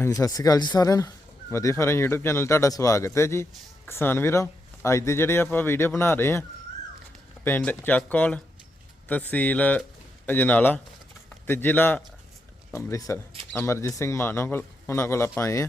ਹਾਂਜੀ, ਸਤਿ ਸ਼੍ਰੀ ਅਕਾਲ ਜੀ ਸਾਰਿਆਂ ਨੂੰ। ਵਧੀਆ ਫਾਰਮ YouTube ਚੈਨਲ ਤੁਹਾਡਾ ਸਵਾਗਤ ਹੈ ਜੀ। ਕਿਸਾਨ ਵੀਰੋ, ਅੱਜ ਦੀ ਜਿਹੜੀ ਆਪਾਂ ਵੀਡੀਓ ਬਣਾ ਰਹੇ ਹਾਂ, ਪਿੰਡ ਚੱਕੌਲ, ਤਹਿਸੀਲ ਅਜਨਾਲਾ ਤੇ ਜ਼ਿਲ੍ਹਾ ਅੰਮ੍ਰਿਤਸਰ। ਅਮਰਜੀਤ ਸਿੰਘ ਮਾਨੋ ਕੋਲ, ਉਹਨਾਂ ਕੋਲ ਆਪਾਂ ਆਏ ਹਾਂ।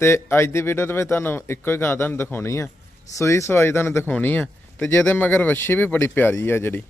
ਤੇ ਅੱਜ ਦੀ ਵੀਡੀਓ ਦੇ ਵਿੱਚ ਤੁਹਾਨੂੰ ਇੱਕੋ ਹੀ ਗਾਂ ਤੁਹਾਨੂੰ ਦਿਖਾਉਣੀ ਆ। ਸੂਈ ਸਵਾਈ ਤੁਹਾਨੂੰ ਦਿਖਾਉਣੀ ਆ। ਤੇ ਜਿਹਦੇ ਮਗਰ ਵੱਛੀ ਵੀ ਬੜੀ ਪਿਆਰੀ ਆ ਜਿਹੜੀ।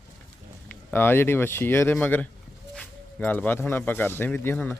ਆ ਜਿਹੜੀ ਵੱਛੀ ਆ ਇਹਦੇ ਮਗਰ। ਗੱਲਬਾਤ ਹੁਣ ਆਪਾਂ ਕਰਦੇ ਹਾਂ ਵੀਰ ਉਹਨਾਂ ਨਾਲ।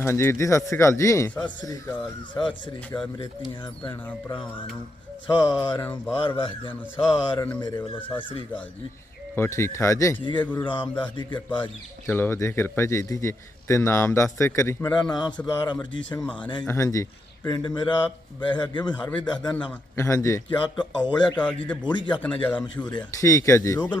ਹਾਂਜੀ ਵੀਰ ਜੀ ਸਤਿ ਸ਼੍ਰੀ ਅਕਾਲ ਜੀ। ਸਤਿ ਸ੍ਰੀ ਅਕਾਲ ਜੀ ਸਤਿ ਸ੍ਰੀ ਅਕਾਲ ਮੇਰੇ ਧੀਆਂ ਭੈਣਾਂ ਭਰਾਵਾਂ ਨੂੰ ਸਾਰਿਆਂ ਨੂੰ ਬਾਹਰ ਵਸਦਿਆਂ ਨੂੰ ਸਾਰਿਆਂ ਨੂੰ ਮੇਰੇ ਵੱਲੋਂ ਸਤਿ ਸ੍ਰੀ ਅਕਾਲ ਜੀ। ਹੋ ਠੀਕ ਠਾਕ ਜੀ? ਠੀਕ ਹੈ ਗੁਰੂ ਰਾਮਦਾਸ ਦੀ ਕਿਰਪਾ ਜੀ। ਚਲੋ ਵਧੀਆ ਕਿਰਪਾ ਚਾਹੀਦੀ ਜੀ। ਤੇ ਨਾਮ ਦੱਸ ਤੇ ਕਰੀ ਮੇਰਾ ਨਾਮ ਸਰਦਾਰ ਅਮਰਜੀਤ ਸਿੰਘ ਮਾਨ ਹੈ ਜੀ। ਹਾਂਜੀ। ਪਿੰਡ ਮੇਰਾ ਵੈਸੇ ਅੱਗੇ ਵੀ ਹਰ ਵੇਲੇ ਦੱਸਦਾ ਨਵਾਂ ਹਾਂਜੀ। ਚੱਕ ਔਲਿਆ ਕਾਗਜੀ ਤੇ ਬੋੜੀ ਚੱਕ ਨਾਲ ਜ਼ਿਆਦਾ ਮਸ਼ਹੂਰ ਆ। ਠੀਕ ਹੈ ਜੀ। ਲੋਕਲ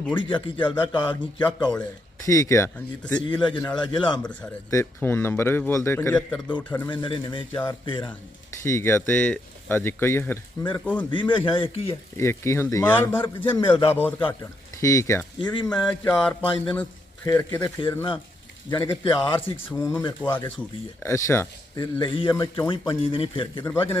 ਬੋੜੀ ਚੱਕੀ ਚੱਲਦਾ ਕਾਗਜੀ ਚੱਕ ਔਲਿਆ ਠੀਕ ਹੈ। ਹਾਂਜੀ ਤਹਿਸੀਲ ਜਨਾਲਾ ਜ਼ਿਲ੍ਹਾ ਅੰਮ੍ਰਿਤਸਰ ਹੈ ਜੀ। ਤੇ ਫੋਨ ਨੰਬਰ ਵੀ ਬੋਲ ਦੇ ਕਰੀ 7529999413 ਜੀ। ਠੀਕ ਹੈ ਤੇ ਅੱਜ ਇੱਕੋ ਹੀ ਹੈ ਫਿਰ? ਮੇਰੇ ਕੋ ਹੁੰਦੀ ਹਮੇਸ਼ਾ ਇੱਕ ਹੀ ਹੈ। ਇੱਕ ਹੀ ਹੁੰਦੀ ਆ। ਮਾਲ ਭਰ ਪਿੱਛੇ ਮਿਲਦਾ ਬਹੁਤ ਘੱਟ। ਠੀਕ ਆ ਇਹ ਵੀ ਮੈਂ 4-5 ਦਿਨ ਫੇਰ ਕੇ ਤੇ ਫੇਰ ਨਾ ਜਾਣੀ ਕਿ ਤਿਆਰ ਸੀ ਸੂਣ ਨੂੰ ਮੇਰੇ ਕੋ ਆ ਕੇ ਸੂਪੀ ਹੈ। ਅੱਛਾ। ਤੇ ਲਈ ਆ ਮੈਂ ਚੌਂ ਹੀ ਪੰਜੀ ਦਿਨ ਫੇਰ ਕੇ ਤੈਨੂੰ ਪਤਾ ਕਿੰਨੇ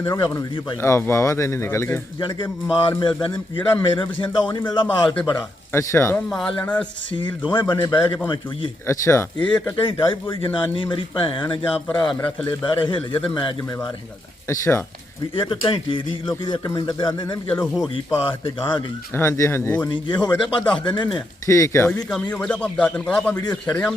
ਦਿਨ ਹੋ ਗਏ ਆਪਣੀ ਵੀਡੀਓ ਪਾਈ ਆ ਵਾਵਾ ਤੇ ਨਹੀਂ ਨਿਕਲ ਗਿਆ ਜਾਣੀ ਕਿ ਮਾਲ ਮਿਲਦਾ ਨਹੀਂ ਜਿਹੜਾ ਮੇਰੇ ਪਸੰਦ ਆ ਉਹ ਨਹੀਂ ਮਿਲਦਾ ਮਾਲ ਤੇ ਬੜਾ। ਅੱਛਾ। ਉਹ ਮਾਲ ਲੈਣਾ ਸੀਲ ਦੋਵੇਂ ਬੰਨੇ ਬਹਿ ਕੇ ਭਾਵੇਂ ਚੋਈਏ। ਅੱਛਾ। ਇਹ ਇੱਕ ਘੰਟਾ ਹੀ ਕੋਈ ਜਨਾਨੀ ਮੇਰੀ ਭੈਣ ਜਾਂ ਭਰਾ ਮੇਰਾ ਥੱਲੇ ਬਹਿ ਰਹੇ ਹਿੱਲ ਜੇ ਤੇ ਮੈਂ ਜ਼ਿੰਮੇਵਾਰ ਹਾਂ ਗੱਲ ਦਾ। ਅੱਛਾ। ਵੀ ਇੱਕ ਘੰਟੇ ਦੀ ਲੋਕੀ ਦੇ 1 ਮਿੰਟ ਤੇ ਆਂਦੇ ਨੇ ਵੀ ਚਲੋ ਹੋ ਗਈ ਪਾਸ ਤੇ ਗਾਂ ਗਈ। ਹਾਂਜੀ ਹਾਂਜੀ। ਉਹ ਨਹੀਂ ਜੇ ਹੋਵੇ ਤਾਂ ਆਪਾਂ ਦੱਸ ਦਿੰਦੇ ਨੇ ਠੀਕ ਆ। ਕੋਈ ਵੀ ਕਮੀ ਹੋਵੇ ਤਾਂ ਆਪਾਂ ਦੱਸ ਦਿਨ ਆਪਾਂ ਵੀਡੀਓ ਸ਼ਰੇਆਮ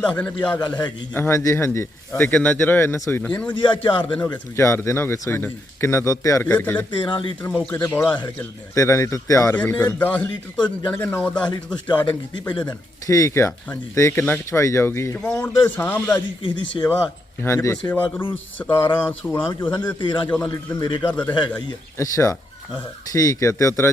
ਦੱਸ ਦਿੰਦੇ ਵੀ ਆਹ ਗੱਲ ਹੈਗੀ ਜੀ। ਹਾਂਜੀ ਹਾਂਜੀ। ਤੇ ਕਿੰਨਾ ਚਿਰ ਹੋਇਆ ਇਹਨੇ ਸੂਈ ਨੂੰ? ਇਹਨੂੰ ਜੀ ਆ 4 ਦਿਨ ਹੋ ਗਏ ਸੂਈ 4 ਦਿਨ ਹੋ ਗਏ ਸੂਈ ਨੂੰ ਹਾਂਜੀ। ਕਿੰਨਾ ਦੁੱਧ ਤਿਆਰ ਇਹ ਕਰ ਥੱਲੇ ਗਏ 13 ਲੀਟਰ ਮੌਕੇ ਤੇ ਬੋਲਾ ਹੜ ਚੱਲਦੇ ਆ। 13 ਲੀਟਰ ਤਿਆਰ ਇਹਨੇ ਬਿਲਕੁਲ। 10 ਲੀਟਰ ਤੋਂ ਜਾਣੀ ਕਿ 9-10 ਲੀਟਰ ਤੋਂ ਸਟਾਰਟਿੰਗ ਕੀਤੀ ਪਹਿਲੇ ਦਿਨ। ਠੀਕ ਆ। ਹਾਂਜੀ। ਤੇ ਕਿੰਨਾ ਕੁ ਚਵਾਈ ਜਾਊਗੀ? ਚਵਾਉਣ ਦੇ ਸਾਹਮਣੇ ਜੀ ਕਿਸੇ ਦੀ ਸੇਵਾ। ਹਾਂਜੀ। ਜੇ ਕੋਈ ਸੇਵਾ ਕਰੂ 17 16 ਵਿੱਚ ਉਹਦਾਂ ਤੇ 13 14 ਲੀਟਰ ਤੇ ਮੇਰੇ ਘਰ ਦਾ ਤੇ ਹੈਗਾ ਹੀ ਆ। ਅੱਛਾ। ਆਹ। ਠੀਕ ਹੈ ਤੇ ਉਤਰਾ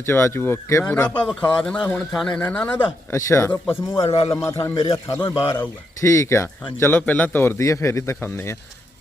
ਚਵਾਚੂ ਓਕੇ ਮੈਂ ਨਾ ਪੂਰਾ ਆਪਾਂ ਵਿਖਾ ਦੇਣਾ ਹੁਣ ਥਾਣ ਇਹਨਾਂ ਨਾ ਦਾ। ਅੱਛਾ। ਜਦੋਂ ਪਸਮੂ ਵਾਲਾ ਲੰਮਾ ਥਾਣ ਮੇਰੇ ਹੱਥਾਂ ਤੋਂ ਹੀ ਬਾਹਰ ਆਊਗਾ। ਠੀਕ ਆ। ਹਾਂਜੀ। ਚਲੋ ਪਹਿਲਾਂ ਤੋਰ ਦਈਏ ਫੇਰ ਹੀ ਦਿਖਾਉਂਦੇ ਆ।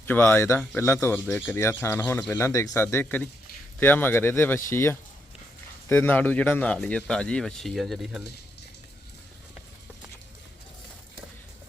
ਚਵਾ ਇਹਦਾ ਪਹਿਲਾਂ ਤੋਰ ਦੇ ਕਰੀਆ ਥਾਨ ਹੁਣ ਪਹਿਲਾਂ ਦੇਖ ਸਕਦੇ ਇੱਕ ਵਾਰੀ। ਤੇ ਆ ਮਗਰ ਇਹਦੇ ਵੱਛੀ ਆ। ਤੇ ਨਾੜੂ ਜਿਹੜਾ ਨਾਲ ਹੀ ਆ ਤਾਜੀ ਵੱਛੀ ਆ ਜਿਹੜੀ ਹਲੇ।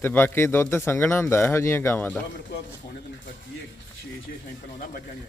ਤੇ ਬਾਕੀ ਦੁੱਧ ਸੰਘਣਾ ਹੁੰਦਾ ਇਹੋ ਜੀਆਂ ਗਾਵਾਂ ਦਾ। ਮੇਰੇ ਕੋਲ ਫੋਨੇ ਤੋਂ ਪੱਕੀ ਹੈ 6-6 ਸੈਂਪਲ ਆਉਂਦਾ ਮੱਝਾਂ ਨਹੀਂ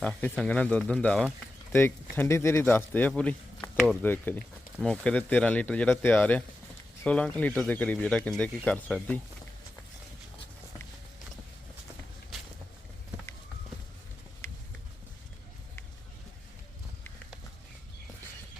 ਕਾਫੀ ਸੰਘਣਾ ਦੁੱਧ ਹੁੰਦਾ ਵਾ। ਤੇ ਠੰਡੀ ਤੇਰੀ ਦੱਸਦੇ ਆ ਪੂਰੀ ਤੋਰ ਦਿਓ ਇੱਕ ਵਾਰੀ। ਮੌਕੇ ਤੇ 13 ਲੀਟਰ ਜਿਹੜਾ ਤਿਆਰ ਆ 16 ਕੁ ਲੀਟਰ ਦੇ ਕਰੀਬ ਜਿਹੜਾ ਕਹਿੰਦੇ ਕਿ ਕਰ ਸਕਦੀ।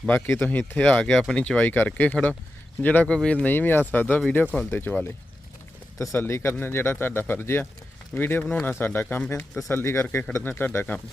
ਬਾਕੀ ਤੁਸੀਂ ਇੱਥੇ ਆ ਕੇ ਆਪਣੀ ਚਵਾਈ ਕਰਕੇ ਖੜੋ। ਜਿਹੜਾ ਕੋਈ ਵੀਰ ਨਹੀਂ ਵੀ ਆ ਸਕਦਾ ਵੀਡੀਓ ਕਾਲ ਤੇ ਚਵਾ ਲੇ। ਤਸੱਲੀ ਕਰਨਾ ਜਿਹੜਾ ਤੁਹਾਡਾ ਫਰਜ਼ ਆ। ਵੀਡੀਓ ਬਣਾਉਣਾ ਸਾਡਾ ਕੰਮ ਹੈ ਤਸੱਲੀ ਕਰਕੇ ਖੜਨਾ ਤੁਹਾਡਾ ਕੰਮ।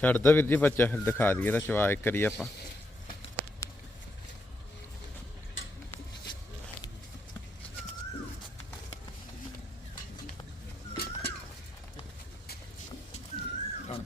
ਛੱਡ ਦੋ ਵੀਰ ਜੀ, ਬੱਚਾ ਫਿਰ ਦਿਖਾ ਦਈਏ ਤਾਂ ਚਵਾ ਇੱਕ ਕਰੀ ਆਪਾਂ। ਖਾਣ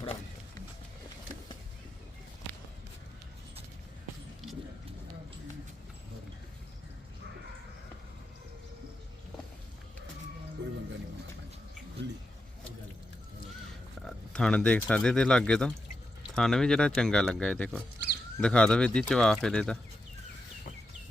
ਖੁੱਲੀ। ਥਣ ਦੇਖ ਸਕਦੇ ਤੇ ਲਾਗੇ ਤੋਂ? ਥਣ ਵੀ ਜਿਹੜਾ ਚੰਗਾ ਲੱਗਾ ਇਹਦੇ ਕੋਲ। ਦਿਖਾ ਦੋ ਜੀ ਚਵਾ ਫਿਰ ਇਹਦਾ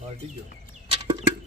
ਬਾਲਟੀ ਜੋ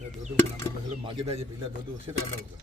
ਦੁੱਧ ਬਣਾਉਣਾ ਮਤਲਬ ਮੱਝ ਦਾ ਜੇ ਪਹਿਲਾਂ ਦੁੱਧ ਉਸੇ ਤਰ੍ਹਾਂ ਦਾ ਹੋਊਗਾ।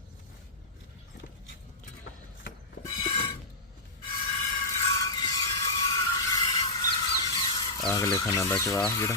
ਅਗਲੇ ਥਣਾਂ ਦਾ ਚਵਾ ਜਿਹੜਾ।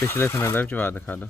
ਪਿਛਲੇ ਥਣਾਂ ਦਾ ਵੀ ਚਵਾ ਦਿਖਾ ਦਿਓ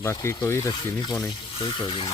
ਬਾਕੀ ਕੋਈ ਰੱਸੀ ਨਹੀਂ ਪਾਉਣੀ, ਕੋਈ ਕੋਈ ਨਹੀਂ।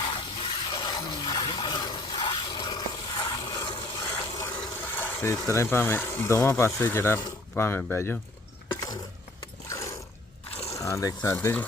ਤੇ ਇਸ ਤਰ੍ਹਾਂ ਭਾਵੇਂ ਦੋਵਾਂ ਪਾਸੇ ਜਿਹੜਾ ਭਾਵੇਂ ਬਹਿ ਜਾਓ। ਆ ਦੇਖ ਸਕਦੇ ਜੀ।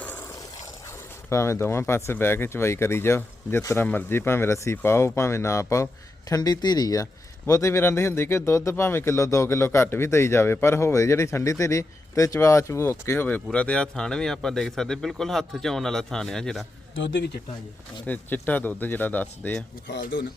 ਭਾਵੇਂ ਦੋਵਾਂ ਪਾਸੇ ਬਹਿ ਕੇ ਚਵਾਈ ਕਰੀ ਜਾਓ, ਜਿਸ ਤਰ੍ਹਾਂ ਮਰਜ਼ੀ ਭਾਵੇਂ ਰੱਸੀ ਪਾਓ, ਭਾਵੇਂ ਨਾ ਪਾਓ। ਠੰਡੀ ਧੀਰੀ ਆ। ਬਹੁਤੇ ਵੀਰਾਂ ਦੀ ਹੁੰਦੀ ਕਿ ਦੁੱਧ ਭਾਵੇਂ ਕਿਲੋ 2 ਕਿਲੋ ਘੱਟ ਵੀ ਦੇਈ ਜਾਵੇ ਪਰ ਹੋਵੇ ਜਿਹੜੀ ਠੰਡੀ ਧੀਰੀ ਤੇ ਚਵਾ ਚਵੂ ਓਕੇ ਹੋਵੇ ਪੂਰਾ ਤੇ ਆ ਥਾਣ ਵੀ ਆਪਾਂ ਦੇਖ ਸਕਦੇ ਬਿਲਕੁਲ ਹੱਥ ਚ ਆਉਣ ਵਾਲਾ ਥਾਣ ਆ ਜਿਹੜਾ। ਦੁੱਧ ਵੀ ਚਿੱਟਾ ਜੀ। ਤੇ ਚਿੱਟਾ ਦੁੱਧ ਜਿਹੜਾ ਦੱਸਦੇ ਆ। ਵਿਖਾਲ ਦੋ ਨਾ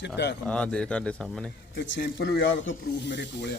ਚਿੱਟਾ ਆ ਦੇ ਤੁਹਾਡੇ ਸਾਹਮਣੇ। ਤੇ ਸਿੰਪਲ ਵੀ ਆ ਵੇਖੋ ਪ੍ਰੂਫ ਮੇਰੇ ਕੋਲ ਆ।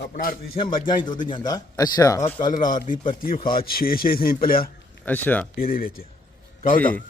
ਆਪਣਾ ਰਤੀਸ਼ਾ ਮੱਝਾਂ ਹੀ ਦੁੱਧ ਜਾਂਦਾ। ਅੱਛਾ। ਆ ਕੱਲ ਰਾਤ ਦੀ ਪਰਚੀ ਵਿਖਾ 6-6 ਸਿੰਪਲ ਆ। ਅੱਛਾ। ਇਹਦੇ ਵਿੱਚ। ਕੱਲ ਦਾ। ਠੀਕ।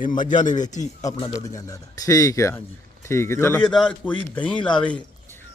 ਇਹ ਮੱਝਾਂ ਦੇ ਵਿੱਚ ਹੀ ਆਪਣਾ ਦੁੱਧ ਜਾਂਦਾ ਦਾ ਠੀਕ ਆ। ਹਾਂਜੀ। ਠੀਕ ਹੈ ਚਲੋ। ਇਹਦਾ ਕੋਈ ਦਹੀਂ ਲਾਵੇ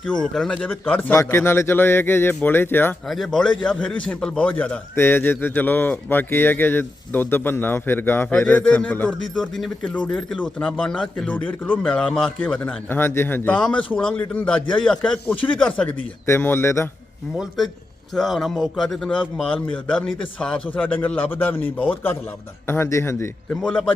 ਘਿਓ ਕਰਨਾ ਜਾਵੇ ਕੱਢ ਬਾਕੀ ਸਕਦਾ ਨਾਲੇ ਚਲੋ ਇਹ ਕਿ ਜੇ ਬੋਲੇ ਚ ਆ ਹਾਂ ਜੇ ਬੌਲੇ ਜਿਆ ਫਿਰ ਵੀ ਸਿੰਪਲ ਬਹੁਤ ਜ਼ਿਆਦਾ। ਤੇ ਅਜੇ ਤੇ ਚਲੋ ਬਾਕੀ ਇਹ ਹੈ ਕਿ ਅਜੇ ਦੁੱਧ ਬੰਨਾ ਫਿਰ ਗਾਂ ਫਿਰ ਸਿੰਪਲ ਤੁਰਦੀ ਤੁਰਦੀ ਨੇ ਵੀ ਕਿਲੋ ਡੇਢ ਕਿਲੋ ਉਤਨਾ ਬਣਨਾ ਕਿਲੋ ਡੇਢ ਕਿਲੋ ਮੈਲਾ ਮਾਰ ਕੇ ਵਧਣਾ ਹਾਂਜੀ ਹਾਂਜੀ। ਤਾਂ ਮੈਂ 16 ਲੀਟਰ ਨੂੰ ਦਾਜਿਆ ਹੀ ਆਖਿਆ ਕੁਝ ਵੀ ਕਰ ਸਕਦੀ ਹੈ। ਤੇ ਮੁੱਲ ਇਹਦਾ? ਮੁੱਲ ਤੇ ਹਿਸਾਬ ਨਾਲ ਮੌਕਾ ਤੇ ਤੈਨੂੰ ਆਹ ਮਾਲ ਮਿਲਦਾ ਵੀ ਨਹੀਂ ਤੇ ਸਾਫ਼ ਸੁਥਰਾ ਡੰਗਰ ਲੱਭਦਾ ਵੀ ਨਹੀਂ ਬਹੁਤ ਘੱਟ ਲੱਭਦਾ। ਹਾਂਜੀ ਹਾਂਜੀ। ਤੇ ਮੁੱਲ ਆਪਾਂ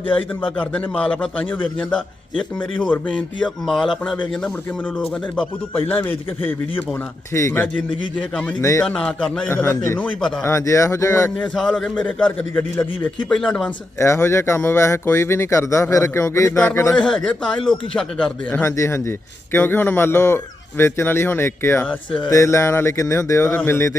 ਜਾਇਜ਼ ਤੈਨੂੰ ਮੈਂ ਕਰਦੇ ਨੇ ਮਾਲ ਆਪਣਾ ਤਾਈਓ ਵਿਕ ਜਾਂਦਾ। ਇੱਕ ਮੇਰੀ ਹੋਰ ਬੇਨਤੀ ਆ ਮਾਲ ਆਪਣਾ ਵਿਕ ਜਾਂਦਾ ਮੁੜ ਕੇ ਮੈਨੂੰ ਲੋਕ ਕਹਿੰਦੇ ਨੇ ਬਾਪੂ ਤੂੰ ਪਹਿਲਾਂ ਵੇਚ ਕੇ ਫੇਰ ਵੀਡੀਓ ਪਾਉਣਾ। ਠੀਕ ਮੈਂ ਜ਼ਿੰਦਗੀ 'ਚ ਇਹ ਕੰਮ ਨਹੀਂ ਕੀਤਾ ਨਾ ਕਰਨਾ ਇਹ ਗੱਲ ਹਾਂਜੀ। ਤੈਨੂੰ ਹੀ ਪਤਾ। ਹਾਂਜੀ ਇਹੋ ਤੂੰ ਜਿਹਾ ਇੰਨੇ ਸਾਲ ਹੋ ਗਏ ਮੇਰੇ ਘਰ ਕਦੀ ਗੱਡੀ ਲੱਗੀ ਵੇਖੀ ਪਹਿਲਾਂ ਐਡਵਾਂਸ ਇਹੋ ਜਿਹਾ ਕੰਮ ਵੈਸੇ ਕੋਈ ਵੀ ਨਹੀਂ ਕਰਦਾ ਫਿਰ ਕਿਉਂਕਿ ਇਦਾਂ ਕਰਨ ਵਾਲੇ ਹੈਗੇ ਤਾਂ ਹੀ ਲੋਕੀ ਸ਼ੱਕ ਕਰਦੇ ਆ ਹਾਂਜੀ ਹਾਂਜੀ। ਕਿਉਂਕਿ ਹੁਣ ਮੰਨ ਲਓ ਵੇਚਣ ਵਾਲੀ ਹੁਣ ਇੱਕ ਆ। ਬਸ। ਤੇ ਲੈਣ ਵਾਲੇ ਕਿੰਨੇ ਹੁੰਦੇ ਉਹ ਤੇ ਮਿਲਣੀ ਤੇ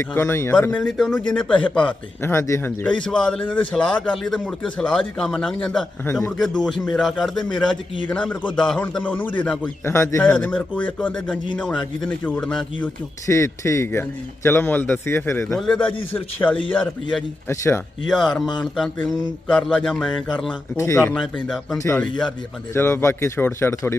ਇੱਕੋ ਨਹੀਂ ਆ। ਪਰ ਮਿਲਣੀ ਤੇ ਉਹਨੂੰ ਜਿਹਨੇ ਪੈਸੇ ਪਾਤੇ ਹਾਂਜੀ ਹਾਂਜੀ। ਕਈ ਸਵਾਦ ਲੈਂਦੇ ਤੇ ਸਲਾਹ ਕਰ ਲਈ ਤੇ ਮੁੜ ਕੇ ਸਲਾਹ ਹੀ ਕੰਮ ਲੰਘ ਜਾਂਦਾ। ਤੇ ਮੁੜ ਕੇ ਦੋਸ਼ ਮੇਰਾ ਕੱਢਦੇ ਮੇਰਾ ਚ ਕੀ ਕਹਣਾ ਮੇਰੇ ਕੋਲ 10 ਹੁਣ ਤਾਂ ਮੈਂ ਉਹਨੂੰ ਵੀ ਦੇ ਦਾਂ ਕੋਈ। ਹਾਂਜੀ ਹੈ ਤੇ ਮੇਰੇ ਕੋਲ ਇੱਕ ਹੁੰਦੇ ਗੰਜੀ ਨਹਾਉਣਾ ਕੀ ਤੇ ਨਿਚੋੜਨਾ ਕੀ ਉਹ ਚੋਂ ਠੀਕ ਠੀਕ ਹੈ ਚਲੋ ਮੁੱਲ ਦੱਸੀਏ ਫਿਰ ਇਹਦਾ। ਮੁੱਲੇ ਦਾ ਜੀ ਸਿਰ 46000 ਰੁਪਈਆ ਜੀ। ਅੱਛਾ। ਹਜ਼ਾਰ ਮਾਨ ਤਾਂ ਤੂੰ ਕਰ ਲਾ ਜਾਂ ਮੈਂ ਕਰ ਲਾਂ ਉਹ ਠੀਕ। ਕਰਨਾ ਹੀ ਪੈਂਦਾ 45000 ਦੀ ਆਪਾਂ ਦੇ ਚਲੋ ਬਾਕੀ ਛੋਟ ਛੜ ਥੋੜੀ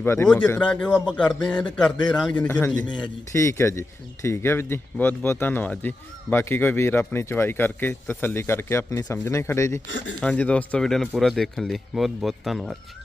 ਬਾਤੀ ਉਹ ਮੌਕੇ ਕਿ ਉਹ ਆਪਾਂ ਕਰਦੇ ਆਂ ਤੇ ਕਰਦੇ ਰਹਾਂਗੇ ਜਿੰਨੇ ਚਿਰ ਜੀਨੇ ਆ ਜੀ? ਠੀਕ ਹੈ ਜੀ। ਠੀਕ ਹੈ ਵੀਰ ਜੀ। ਬਹੁਤ ਬਹੁਤ ਧੰਨਵਾਦ ਜੀ। ਬਾਕੀ ਕੋਈ ਵੀਰ ਆਪਣੀ ਚਵਾਈ ਕਰਕੇ ਤਸੱਲੀ ਕਰਕੇ ਆਪਣੀ ਸਮਝਣੇ ਖੜੇ ਜੀ। ਹਾਂਜੀ ਦੋਸਤੋ ਵੀਡੀਓ ਨੂੰ ਪੂਰਾ ਦੇਖਣ ਲਈ ਬਹੁਤ ਬਹੁਤ ਧੰਨਵਾਦ ਜੀ।